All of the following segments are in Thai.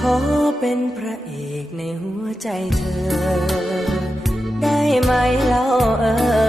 พอเป็นพระเอกใจเธอ ได้ไหมเล่าเอ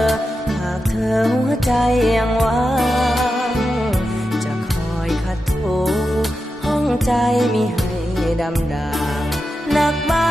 อ หากเธอหัวใจยังว่างจะคอยขัดถูห้องใจมีให้ดำดางหนักเบา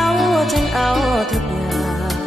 ฉันเอาทุกอย่าง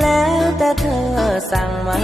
แล้วแต่เธอสั่งมา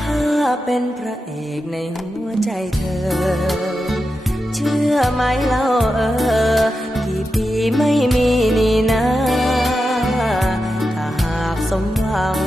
ถ้าเป็นพระเอกในหัวใจเธอ เชื่อไหมเล่าเออ กี่ปีไม่มีนี่นะถ้าหากสมหวัง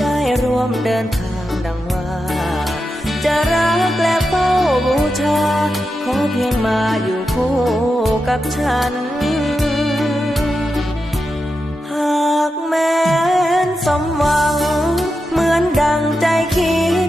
ได้ร่วมเดินทางดังว่า จะรักและเฝ้าบูชา ขอเพียงมาอยู่คู่กับฉัน หากแม้นสมหวัง เหมือนดังใจคิด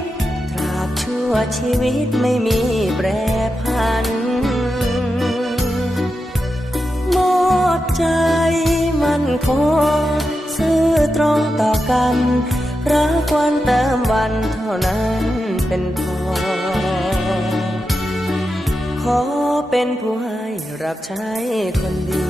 ตราบชั่วชีวิตไม่มีแปร คงซื่อตรงต่อกัน รักวันเติมวันเท่านั้นเป็นพอ ขอเป็นผู้ให้รับใช้คนดี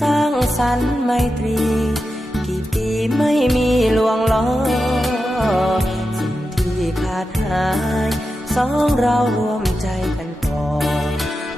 สร้างสรรค์ไมตรี กี่ปีไม่มีลวงล้อ สิ่งที่ขาดหาย สองเรารวมใจกันก่อ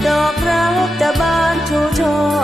ดอกรักจะบานชูช่อวัน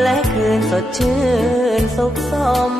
และคืนสดชื่นสุขสม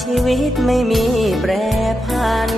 ชีวิตไม่มีแปรพัน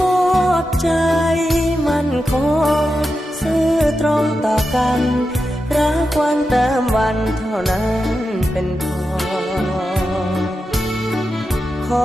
มอบใจมันคงซื่อตรงต่อกัน รักวันเติมวันเท่านั้นเป็นพอ ขอ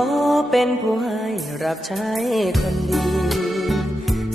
เป็นผู้ให้รับใช้คนดี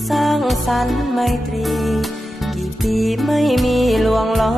สร้างสรรค์ไมตรี กี่ปีไม่มีลวงล้อ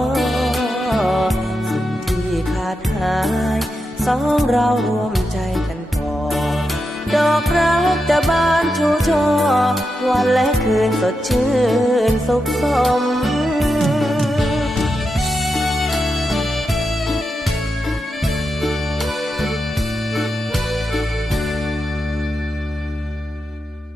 สิ่งที่ขาดหาย สองเรารวมใจกันพอดอกรักจะบานชูช่อวันและคืนสดชื่นสุขสม